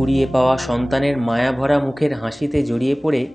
কুড়িয়ে পাওয়া সন্তানের মায়াভরা মুখের হাসিতে জড়িয়ে পড়ে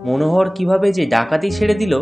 মনোহর কীভাবে যে ডাকাতি ছেড়ে দিল,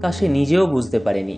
তা সে নিজেও বুঝতে পারেনি।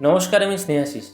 নমস্কার, আমি স্নেহাশিস।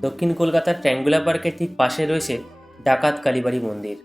দক্ষিণ কলকাতার ট্যাঙ্গুলা পার্কের ঠিক পাশে রয়েছে ডাকাত কালীবাড়ি মন্দির।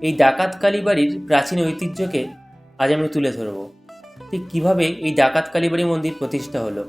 এই ডাকাত কালীবাড়ির প্রাচীন ঐতিহ্যকে আজ আমি তুলে ধরব। ঠিক কীভাবে এই ডাকাত কালীবাড়ি মন্দির প্রতিষ্ঠা হলো?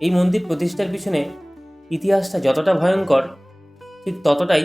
এই মন্দির প্রতিষ্ঠার পিছনে ইতিহাসটা যতটা ভয়ঙ্কর, ঠিক ততটাই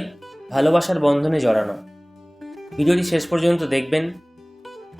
ভালোবাসার বন্ধনে জড়ানো। ভিডিওটি শেষ পর্যন্ত দেখবেন,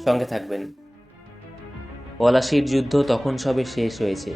সঙ্গে থাকবেন। পলাশির যুদ্ধ তখন সবে শেষ হয়েছে।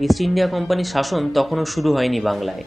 ইস্ট ইন্ডিয়া কোম্পানির শাসন তখনও শুরু হয়নি বাংলায়।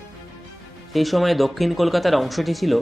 সেই সময় দক্ষিণ কলকাতার অংশটি ছিল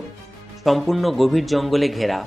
সম্পূর্ণ গভীর জঙ্গলে ঘেরা।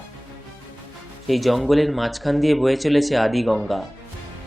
সেই জঙ্গলের মাঝখান দিয়ে বয়ে চলেছে আদি গঙ্গা।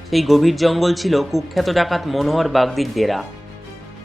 সেই গভীর জঙ্গল ছিল কুখ্যাত ডাকাত মনোহর বাগদির ডেরা।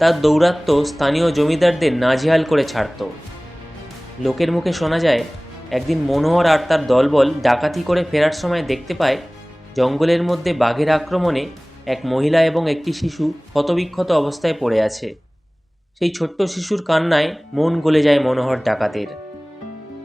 তার দৌরাত্ম স্থানীয় জমিদারদের নাজেহাল করে ছাড়ত। লোকের মুখে শোনা যায়, একদিন মনোহর আর তার দলবল ডাকাতি করে ফেরার সময় দেখতে পায়, জঙ্গলের মধ্যে বাঘের আক্রমণে এক মহিলা এবং একটি শিশু ক্ষতবিক্ষত অবস্থায় পড়ে আছে। সেই ছোট্ট শিশুর কান্নায় মন গলে যায় মনোহর ডাকাতের।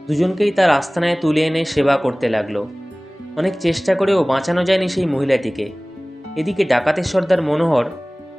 দুজনকেই তার আস্তানায় তুলে এনে সেবা করতে লাগল। অনেক চেষ্টা করেও বাঁচানো যায়নি সেই মহিলাটিকে। এদিকে ডাকাতের সর্দার মনোহর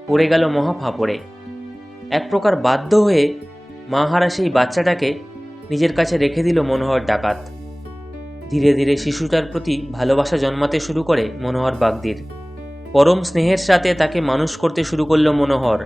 পড়ে গেল মহা ফাঁপড়ে। এক প্রকার বাধ্য হয়ে মাহারা সেই বাচ্চাটাকে নিজের কাছে রেখে দিল মনোহর ডাকাত। ধীরে ধীরে শিশুটার প্রতি ভালোবাসা জন্মাতে শুরু করে মনোহর বাগদির। পরম স্নেহের সাথে তাকে মানুষ করতে শুরু করল মনোহর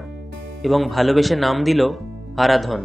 এবং ভালোবেসে নাম দিল আরাধন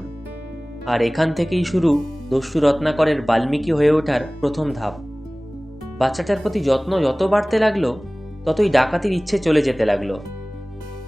আর এখান থেকেই শুরু দস্যু রত্নাকরের বাল্মীকি হয়ে ওঠার প্রথম ধাপ। বাচ্চাটার প্রতি যত্ন যত বাড়তে লাগল, ততই ডাকাতির ইচ্ছে চলে যেতে লাগল।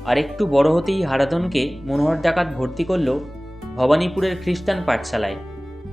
আর একটু বড় হতেই হারাধনকে মনোহর ডাকাত ভর্তি করল ভবানীপুরের খ্রিস্টান পাঠশালায়।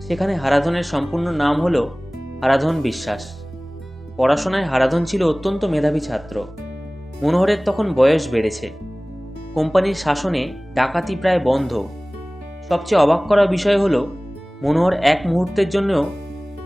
সেখানে হারাধনের সম্পূর্ণ নাম হল হারাধন বিশ্বাস। পড়াশোনায় হারাধন ছিল অত্যন্ত মেধাবী ছাত্র। মনোহরের তখন বয়স বেড়েছে। কোম্পানির শাসনে ডাকাতি প্রায় বন্ধ। সবচেয়ে অবাক করা বিষয় হলো, মনোহর এক মুহূর্তের জন্যও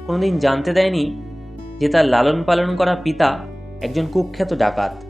কোনোদিন জানতে দেয়নি যে তার লালন পালন করা পিতা একজন কুখ্যাত ডাকাত।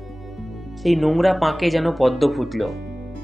সেই নোংরা পাঁকে যেন পদ্ম ফুটল।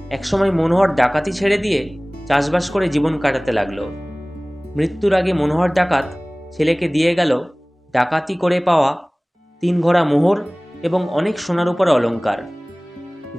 একসময় মনোহর ডাকাতি ছেড়ে দিয়ে চাষবাস করে জীবন কাটাতে লাগল। মৃত্যুর আগে মনোহর ডাকাত ছেলেকে দিয়ে গেল ডাকাতি করে পাওয়া তিন ঘোড়া মোহর এবং অনেক সোনার উপর অলংকার।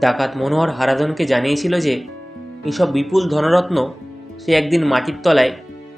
ডাকাত মনোহর হারাধনকে জানিয়েছিল যে, এসব বিপুল ধনরত্ন সে একদিন মাটির তলায়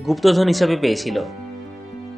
গুপ্তধন হিসাবে পেয়েছিল।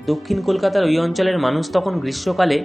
দক্ষিণ কলকাতার ওই অঞ্চলের মানুষ তখন গ্রীষ্মকালে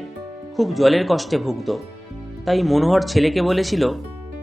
খুব জলের কষ্টে ভুগত। তাই মনোহর ছেলেকে বলেছিল,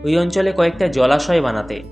ওই অঞ্চলে কয়েকটা জলাশয় বানাতে।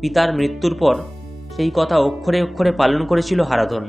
পিতার মৃত্যুর পর সেই কথা অক্ষরে অক্ষরে পালন করেছিল হারাধন।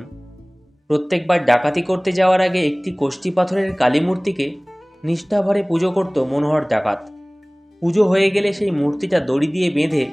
প্রত্যেকবার ডাকাতি করতে যাওয়ার আগে একটি কোষ্ঠী পাথরের কালী মূর্তিকে নিষ্ঠাভরে পুজো করত মনোহর ডাকাত। পুজো হয়ে গেলে সেই মূর্তিটা দড়ি দিয়ে বেঁধে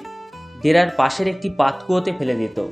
ডেরার পাশের একটি পাতকুয়োতে ফেলে দিত।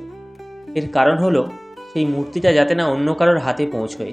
এর কারণ হলো, সেই মূর্তিটা যাতে না অন্য কারোর হাতে পৌঁছয়।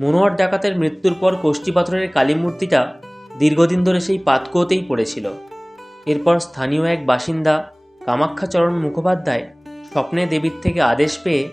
মনোহর ডাকাতের মৃত্যুর পর কোষ্ঠী পাথরের কালী মূর্তিটা দীর্ঘদিন ধরে সেই পাতকুয়োতেই পড়েছিল। এরপর স্থানীয় এক বাসিন্দা কামাক্ষাচরণ মুখোপাধ্যায় স্বপ্নে দেবীর থেকে আদেশ পেয়ে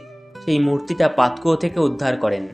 সেই মূর্তিটা পাতকুয়ো থেকে উদ্ধার করেন।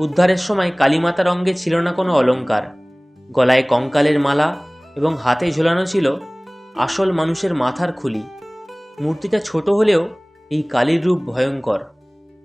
উদ্ধারের সময় কালীমাতার অঙ্গে ছিল না কোনো অলংকার। গলায় কঙ্কালের মালা এবং হাতে ঝোলানো ছিল আসল মানুষের মাথার খুলি। মূর্তিটা ছোট হলেও এই কালীর রূপ ভয়ঙ্কর।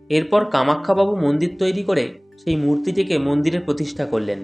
এরপর কামাক্ষাবাবু মন্দির তৈরি করে সেই মূর্তিটিকে মন্দিরে প্রতিষ্ঠা করলেন।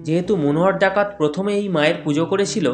যেহেতু মনোহর ডাকাত প্রথমে এই মায়ের পুজো করেছিল,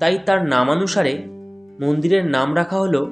তাই তার নামানুসারে মন্দিরের নাম রাখা হলো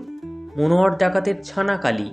মনোহর ডাকাতের ছানা কালী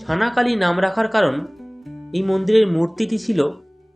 ছানা কালী নাম রাখার কারণ এই মন্দিরের মূর্তিটি ছিল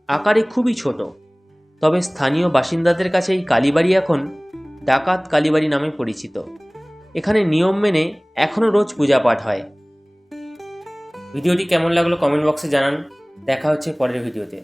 আকারে খুবই ছোট। তবে স্থানীয় বাসিন্দাদের কাছে এই কালীবাড়ি এখন ডাকাত কালীবাড়ি নামে পরিচিত। এখানে নিয়ম মেনে এখনও রোজ পূজা পাঠ হয়। ভিডিওটি কেমন লাগল কমেন্ট বক্সে জানান। দেখা হচ্ছে পরের ভিডিওতে।